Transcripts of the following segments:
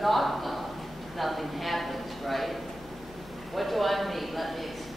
knock knock, nothing happens, right? What do I mean? Let me explain.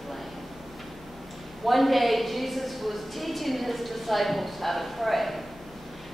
One day, Jesus was teaching his disciples how to pray.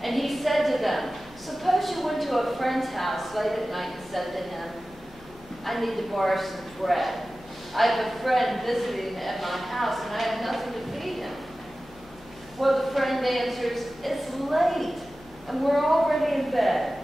And he said to them, Suppose you went to a friend's house late at night and said to him, I need to borrow some bread. I have a friend visiting at my house and I have nothing to feed him. Well, the friend answers, It's late and we're already in bed.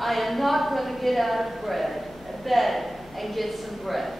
I am not going to get out of bread, bed and get some bread.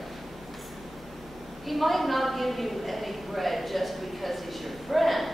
He might not give you any bread just because he's your friend.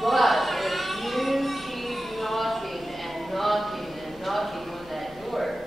But if you keep knocking and knocking on that door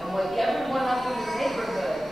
and wake everyone up in the neighborhood,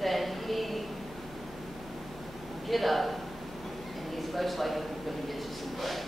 then he will get up and he's most likely going to get you some bread.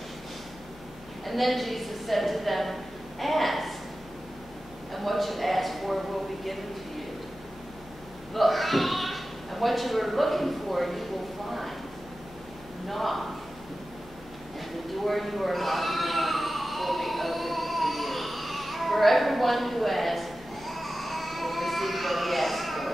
And then Jesus said to them, ask, and what you ask for will be given to you. Look, and what you are looking for you will find. Knock, and the door you are knocking on will be opened for you. For everyone who asks will receive what he asks for.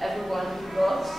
Everyone who looks,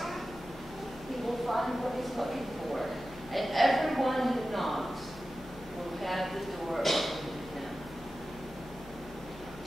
he will find what he's looking for. And everyone who knocks will have the door open to him.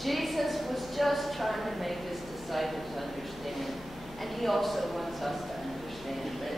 Jesus was just trying to make his disciples understand, and he also wants us to understand that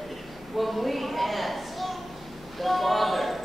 when we ask the Father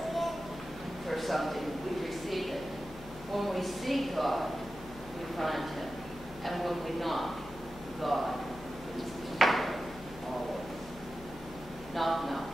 for something, we receive it. When we seek God, find him. And when we knock, God is the door, always. Knock, knock.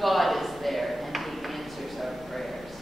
God is there and he answers our prayers.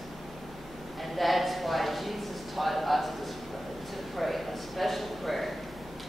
And that's why Jesus taught us to, to pray a special prayer.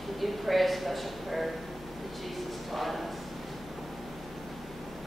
Can you pray a special prayer that Jesus taught us?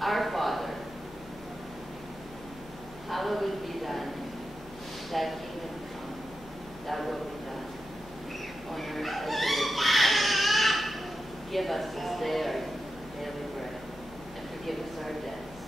Our Father, hallowed be thy name. Thy kingdom come, thy will be done on earth as it is in heaven. Give us this day our daily bread, and forgive us our debts,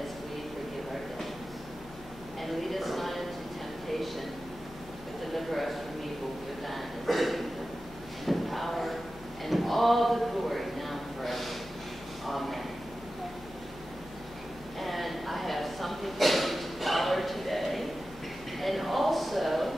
as we forgive our debtors. And lead us not into temptation, but deliver us from evil. For thine is the kingdom, and the power, and all the glory now and forever. Amen. And I have something for you to color today, and also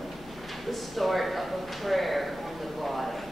the start of a prayer on the bottom.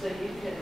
So you can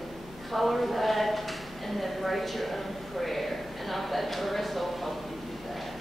color that and then write your own prayer. And I'll bet Marissa will help you do that.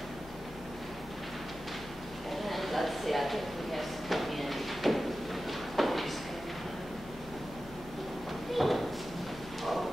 And let's see, I think we have some candy. Oh,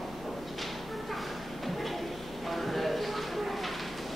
One of those.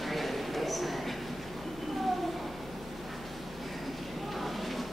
Right, this thing.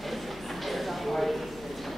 It's, it's a hard decision.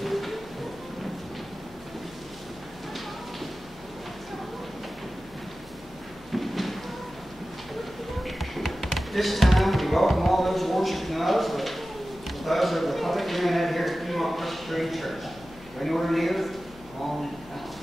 Thank you. This time, we welcome all those worshiping us, but those of the public hearing out here at Piedmont Presbyterian Church. Anywhere near, come on out.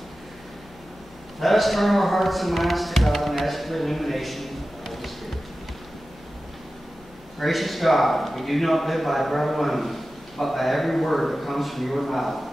Let us turn our hearts and minds to God and ask for illumination of the Holy Spirit. Gracious God, we do not live by bread alone, but by every word that comes from your mouth.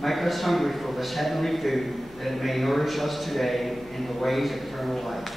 Make us hungry for this heavenly food, that it may nourish us today in the ways of eternal life.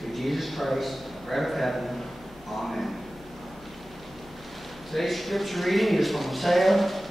Through Jesus Christ, the bread of heaven. Amen. Today's scripture reading is from Isaiah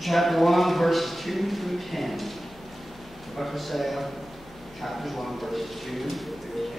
chapter 1, verses 2 through 10. Of Hosea, chapter 1, verses 2 through 10.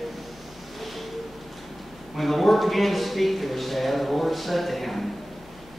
When the Lord began to speak to Hosea, the Lord said to him,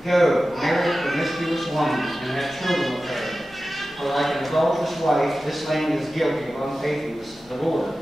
Go, marry a promiscuous woman, and have children with her. For like an adulterous wife, this land is guilty of unfaithfulness to the Lord.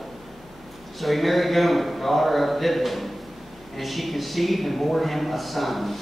So he married Gomer, daughter of Diblaim, and she conceived and bore him a son.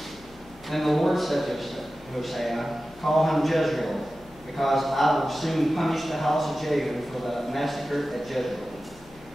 Then the Lord said to Hosea, Call him Jezreel, because I will soon punish the house of Jacob for the massacre at Jezreel,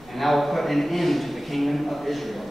and I will put an end to the kingdom of Israel.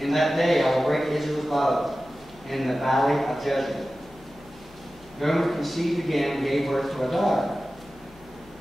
In that day I will break Israel's love in the valley of Jezreel. Gomer conceived again and gave birth to a daughter.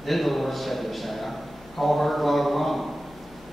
Then the Lord said to Hosea, Call her Lo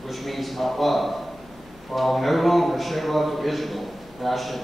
which means not love. For I will no longer show love to Israel, that I should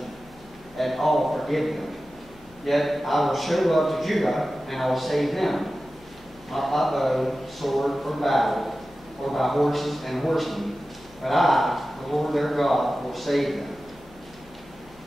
at all forgive them. Yet I will show love to Judah, and I will save them, not by bow, sword, or battle, or by horses and horsemen, but I, the Lord their God, will save them.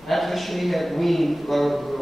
After she had weaned Lo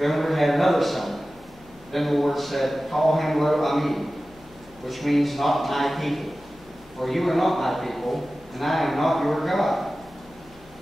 Gomer had another son. Then the Lord said, Call him Lo Ammi, which means not my people. For you are not my people, and I am not your God.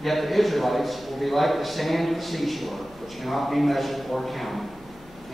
Yet the Israelites will be like the sand of the seashore, which cannot be measured or counted.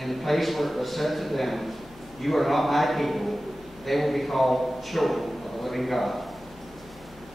In the place where it was said to them, You are not my people, they will be called children of the living God.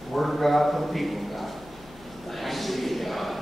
Word of God for the people of God. Thanks be to God.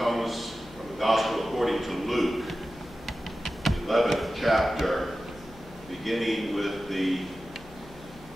Comes from the Gospel according to Luke, the 11th chapter, beginning with the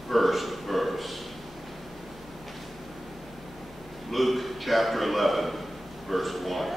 first verse. Luke chapter 11, verse 1.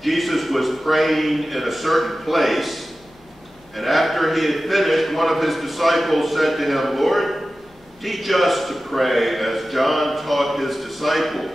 Jesus was praying in a certain place, and after he had finished, one of his disciples said to him, Lord, teach us to pray as John taught his disciples.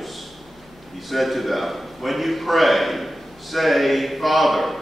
Said to them, When you pray, say, Father,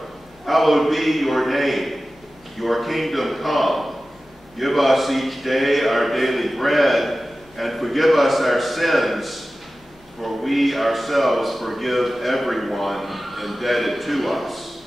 Hallowed be your name, your kingdom come. Give us each day our daily bread, and forgive us our sins, for we ourselves forgive everyone indebted to us.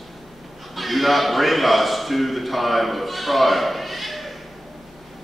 Do not bring us to the time of trial.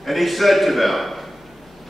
And he said to them,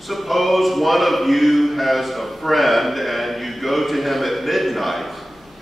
Suppose one of you has a friend, and you go to him at midnight,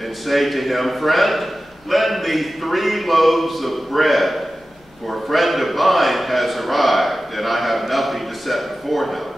and say to him, Friend, lend me three loaves of bread, for a friend of mine has arrived, and I have nothing to set before him.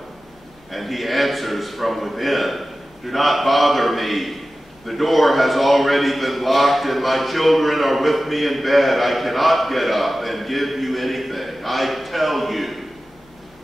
And he answers from within, Do not bother me. The door has already been locked, and my children are with me in bed. I cannot get up and give you anything. I tell you,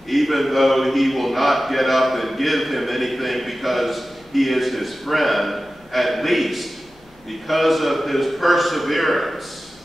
even though he will not get up and give him anything because he is his friend, at least because of his perseverance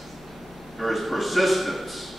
or his persistence,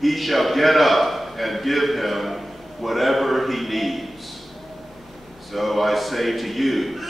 he shall get up and give him whatever he needs. So I say to you,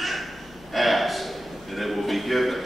ask, and it will be given.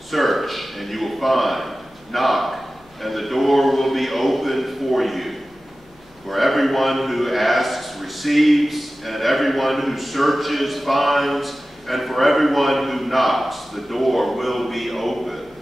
Search, and you will find. Knock, and the door will be opened for you. For everyone who asks receives, and everyone who searches finds, and for everyone who knocks, the door will be opened.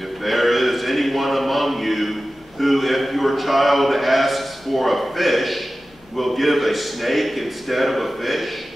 If there is anyone among you who, if your child asks for a fish, will give a snake instead of a fish,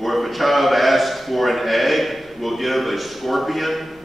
or if a child asks for an egg, will give a scorpion,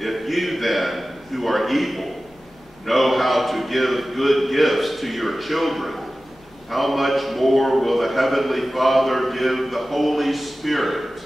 if you then, who are evil, know how to give good gifts to your children, how much more will the Heavenly Father give the Holy Spirit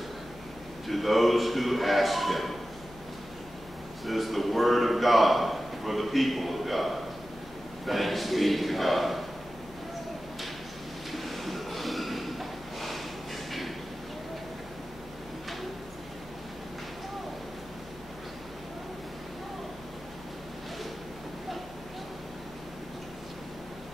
to those who ask Him? This is the Word of God for the people of God. Thanks be to God.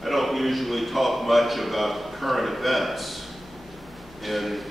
I don't usually talk much about current events in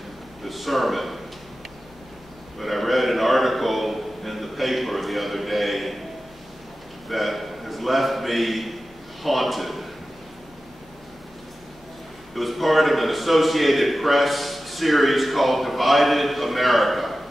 the sermon, but I read an article in the paper the other day that has left me haunted. It was part of an Associated Press series called Divided America,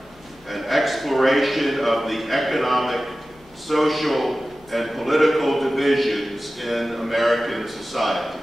an exploration of the economic, social, and political divisions in American society.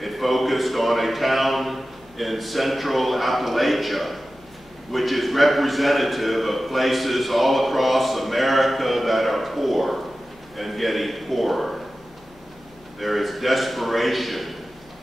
It focused on a town in central Appalachia, which is representative of places all across America that are poor and getting poorer. There is desperation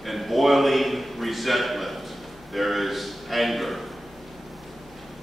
and boiling resentment. There is anger.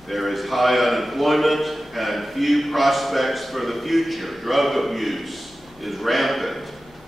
There is high unemployment and few prospects for the future. Drug abuse is rampant.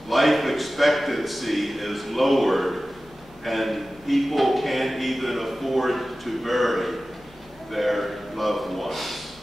Life expectancy is lowered, and people can't even afford to bury their loved ones.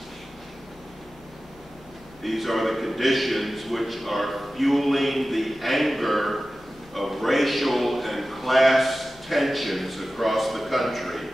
These are the conditions which are fueling the anger of racial and class tensions across the country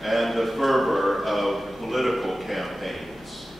and the fervor of political campaigns.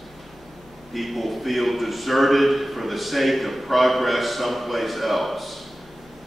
People feel deserted for the sake of progress someplace else,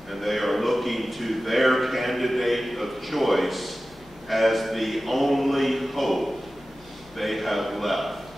and they are looking to their candidate of choice as the only hope they have left.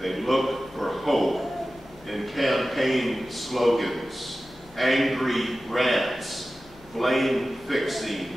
They look for hope in campaign slogans, angry rants, blame fixing,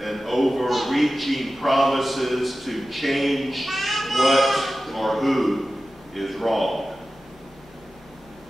and overreaching promises to change what or who is wrong.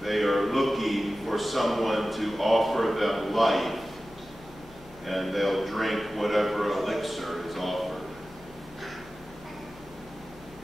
They are looking for someone to offer them life, and they'll drink elixir is offered.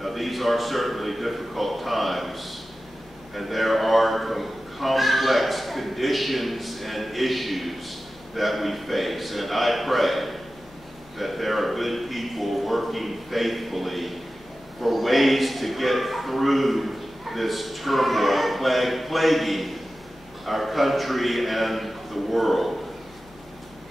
Now, these are certainly difficult times, and there are com complex conditions and issues that we face, and I pray that there are good people working faithfully for ways to get through this turmoil plag plaguing our country and the world.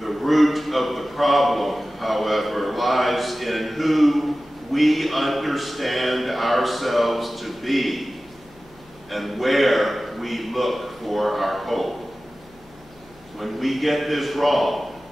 The root of the problem, however, lies in who we understand ourselves to be and where we look for our hope. When we get this wrong,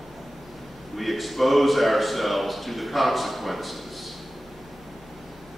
we expose ourselves to the consequences.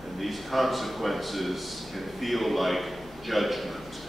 And these consequences can feel like judgment.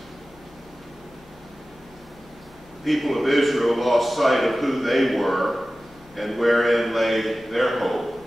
The people of Israel lost sight of who they were and wherein lay their hope.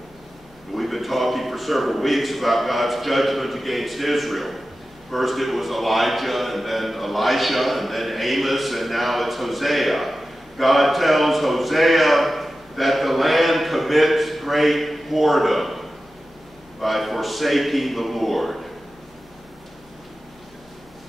We've been talking for several weeks about God's judgment against Israel. First it was Elijah, and then Elisha, and then Amos, and now it's Hosea. God tells Hosea that the land commits great whoredom by forsaking the Lord.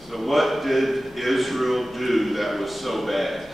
So what did Israel do that was so bad?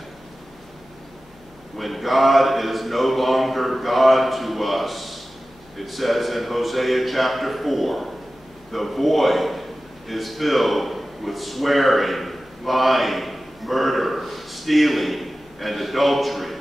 When God is no longer God to us, it says in Hosea chapter 4, the void is filled with swearing, lying, murder, stealing, and adultery,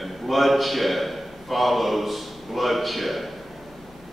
and bloodshed follows bloodshed.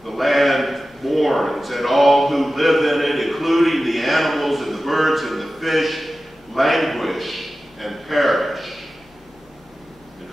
The land mourns, and all who live in it, including the animals and the birds and the fish, languish and perish.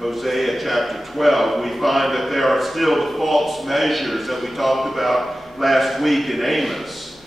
Hosea chapter 12, we find that there are still the false measures that we talked about last week in Amos.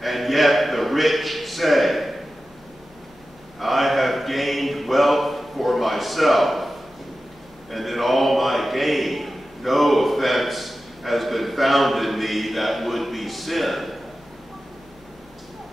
And yet the rich say, I have gained wealth for myself, and in all my gain, no offense has been found in me that would be sin.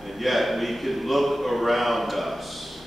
And yet we can look around us,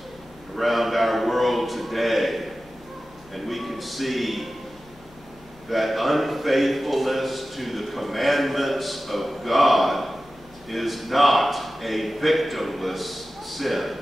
around our world today, and we can see that unfaithfulness to the commandments of God is not a victimless sin.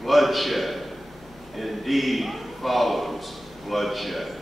Bloodshed indeed follows bloodshed.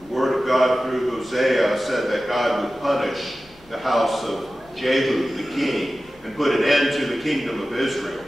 The word of God through Hosea said that God would punish the house of Jehu, the king, and put an end to the kingdom of Israel.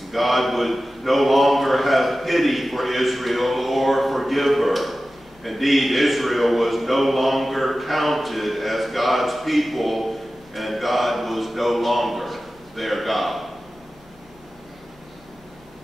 And God would no longer have pity for Israel or forgive her. Indeed, Israel was no longer counted as God's people, and God was no longer their God.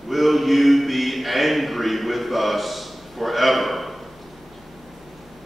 Will you be angry with us forever?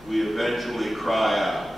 We eventually cry out.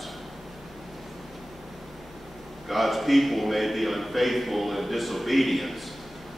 God's people may be unfaithful and disobedient,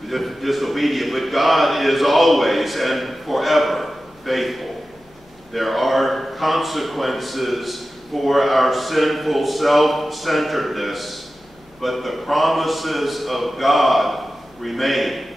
disobedient, but God is always and forever faithful. There are consequences for our sinful self-centeredness, but the promises of God remain.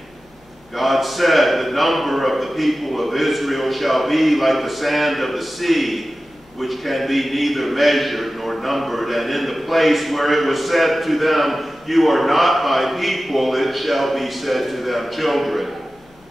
God said, the number of the people of Israel shall be like the sand of the sea, which can be neither measured nor numbered. And in the place where it was said to them, You are not my people, it shall be said to them, Children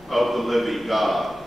of the living God.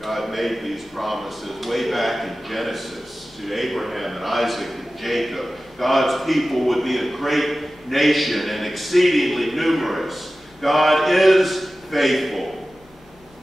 God made these promises way back in Genesis to Abraham and Isaac and Jacob. God's people would be a great nation and exceedingly numerous. God is faithful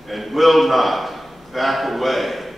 and will not back away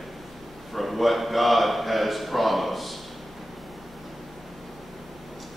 from what God has promised.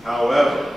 However,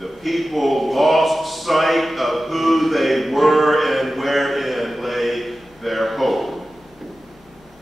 the people lost sight of who they were and wherein lay their hope.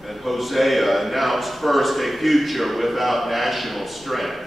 And Hosea announced first a future without national strength,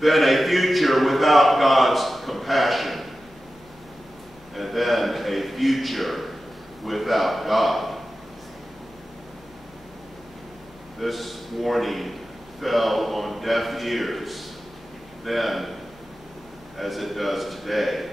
then a future without God's compassion, and then a future without God. This warning fell on deaf ears then as it does today.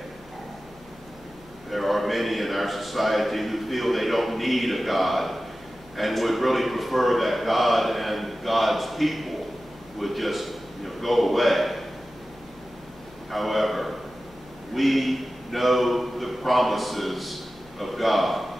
There are many in our society who feel they don't need a God and would really prefer that God and God's people would just you know, go away. However, we know the promises of God.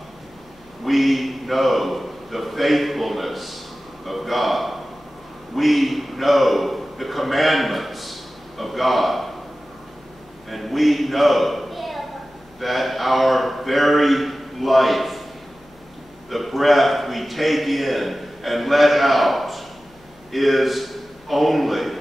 We know the faithfulness of God. We know the commandments God. And we know that our very life, the breath we take in and let out, is only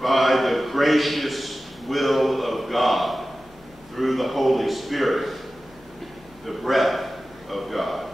by the gracious will of God through the Holy Spirit, the breath of God.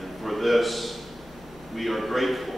And for this, we are grateful.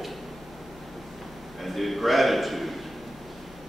And in gratitude,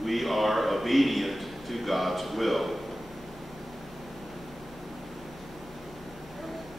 we are obedient to God's will.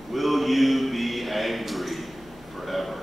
Will you be angry forever?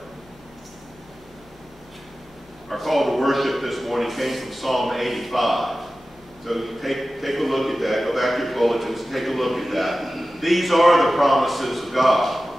Our call to worship this morning came from Psalm 85. So take, take a look at that. Go back to your bulletins, take a look at that. These are the promises of God.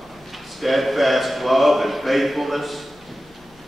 Steadfast love and faithfulness,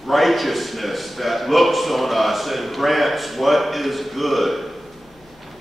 righteousness that looks on us and grants what is good.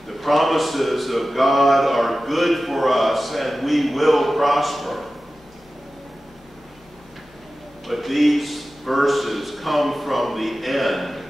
The promises of God are good for us and we will prosper. But these verses come from the end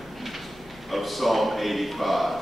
of Psalm 85.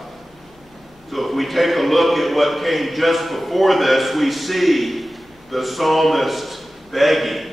So if we take a look at what came just before this, we see the psalmist begging,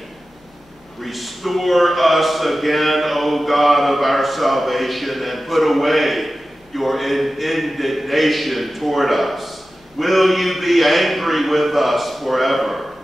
Restore us again, O God of our salvation, and put away your indignation toward us. Will you be angry with us forever?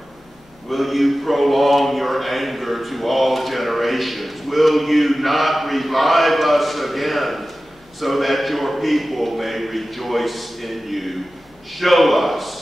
Will you prolong your anger to all generations? Will you not revive us again so that your people may rejoice in you? Show us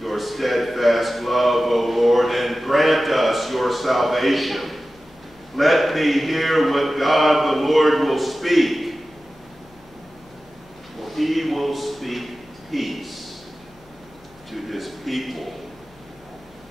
your steadfast love, O Lord, and grant us your salvation. Let me hear what God the Lord will speak, for he will speak peace to his people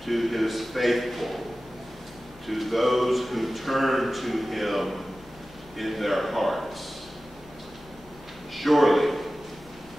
to his faithful, to those who turn to him in their hearts. Surely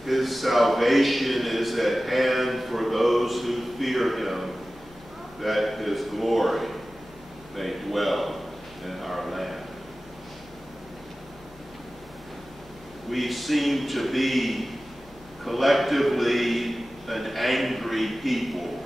his salvation is at hand for those who fear him, that his glory may dwell in our land. We seem to be collectively an angry people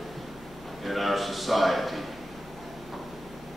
in our society.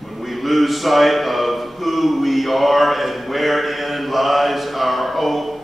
When we lose sight of who we are and wherein lies our hope,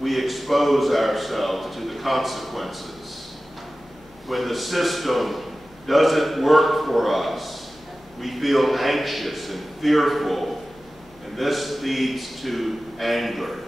we expose ourselves to the consequences. When the system doesn't work for us, we feel anxious and fearful, and this leads to anger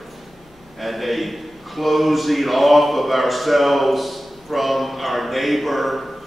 and a closing off of ourselves from our neighbor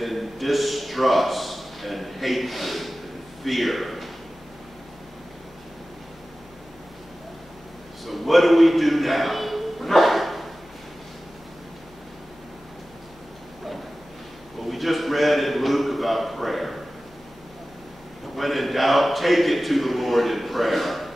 in distrust and hatred and fear. So what do we do now? Well, we just read in Luke about prayer. When in doubt, take it to the Lord in prayer.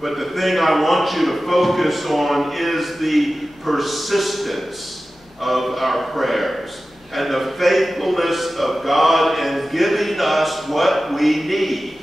But the thing I want you to focus on is the persistence of our prayers and the faithfulness of God in giving us what we need.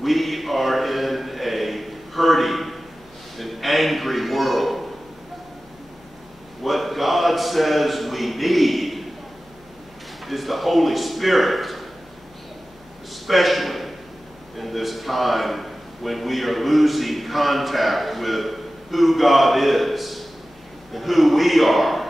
We are in a hurting, an angry world. What God says we need is the Holy Spirit, especially in this time when we are losing contact with who God is and who we are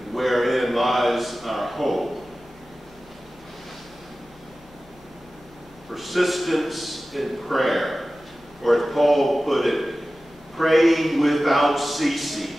and wherein lies our hope. Persistence in prayer, or as Paul put it, praying without ceasing.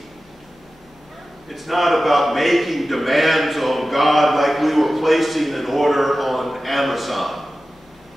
It's not about making demands on God like we were placing an order on Amazon.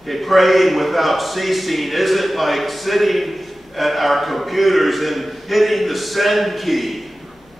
Okay, praying without ceasing isn't like sitting at our computers hitting the send key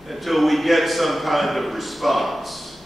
until we get some kind of response.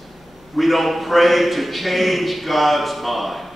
We don't pray to change God's mind.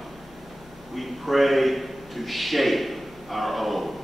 We pray to shape our own.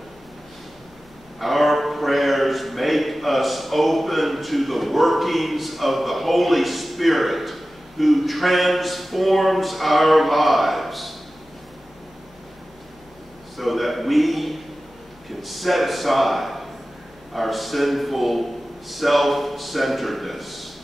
Our prayers make us open to the workings of the Holy Spirit who transforms our lives so that we can set aside our sinful self-centeredness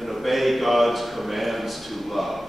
and obey God's commands to love.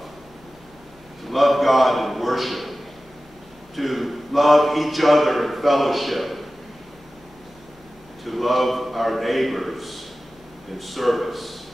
To love God and worship. To love each other in fellowship. To love our neighbors in service.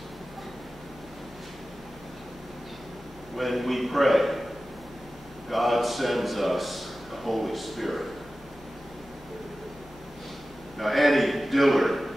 When we pray, God sends us the Holy Spirit. Now, Annie Dillard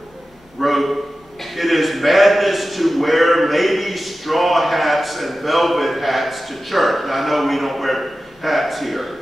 wrote, It is madness to wear ladies' straw hats and velvet hats to church. Now, I know we don't wear hats here.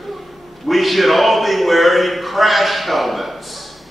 We should all be wearing crash helmets.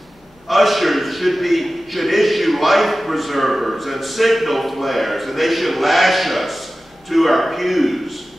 Ushers should be should issue life preservers and signal flares, and they should lash us to our pews.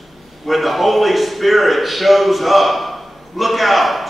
When the Holy Spirit shows up, look out.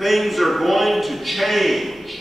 Things are going to change.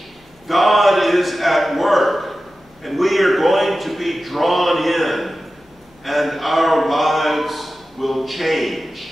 God is at work, and we are going to be drawn in, and our lives will change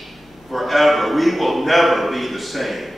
forever. We will never be the same.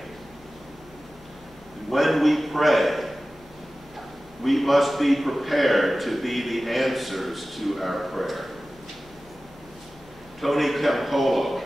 And when we pray, we must be prepared to be the answers to our prayer. Tony Campolo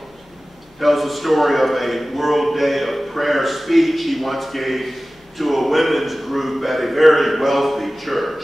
tells the story of a World Day of Prayer speech he once gave to a women's group at a very wealthy church.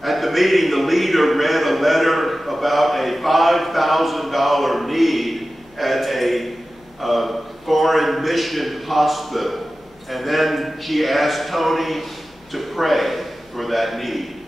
At the meeting, the leader read a letter about a $5,000 need at a uh, foreign mission hospital. And then she asked Tony to pray for that need.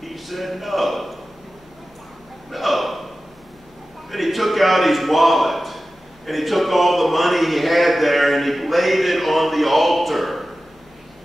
He said no. No. Then he took out his wallet and he took all the money he had there and he laid it on the altar.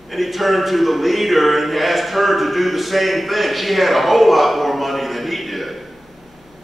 And he turned to the leader and he asked her to do the same thing. She had a whole lot more money than he did.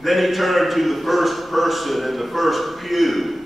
Then he turned to the first person in the first pew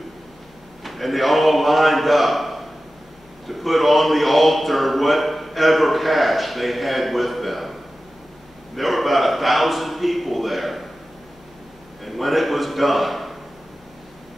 and they all lined up to put on the altar whatever cash they had with them. There were about a thousand people there. And when it was done,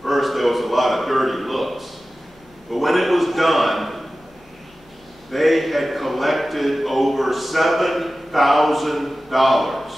first there was a lot of dirty looks. But when it was done, they had collected over $7,000. Now,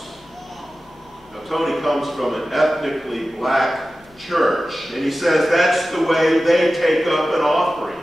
Tony comes from an ethnically black church, and he says that's the way they take up an offering.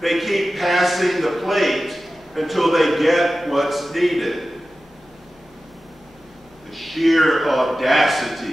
They keep passing the plate until they get what's needed. The sheer audacity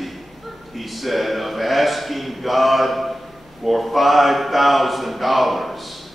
said, of asking God for $5,000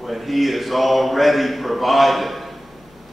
when he has already provided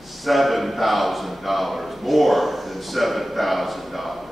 $7,000, more than $7,000.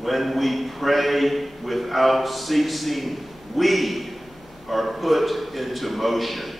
When we pray without ceasing, we are put into motion.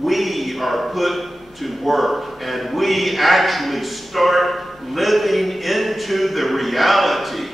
We are put to work, and we actually start living into the reality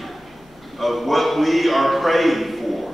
of what we are praying for.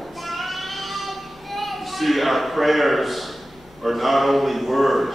You see, our prayers are not only words,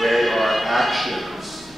they are actions.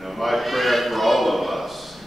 Now, my prayer for all of us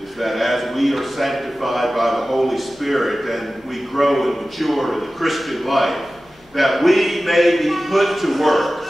is that as we are sanctified by the Holy Spirit and we grow and mature in the Christian life, that we may be put to work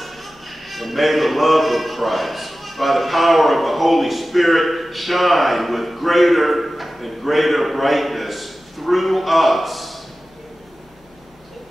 and may the love of Christ, by the power of the Holy Spirit, shine with greater and greater brightness through us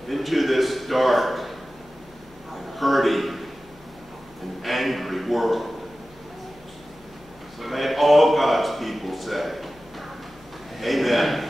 into this dark and hurting and angry world. So may all God's people say, Amen.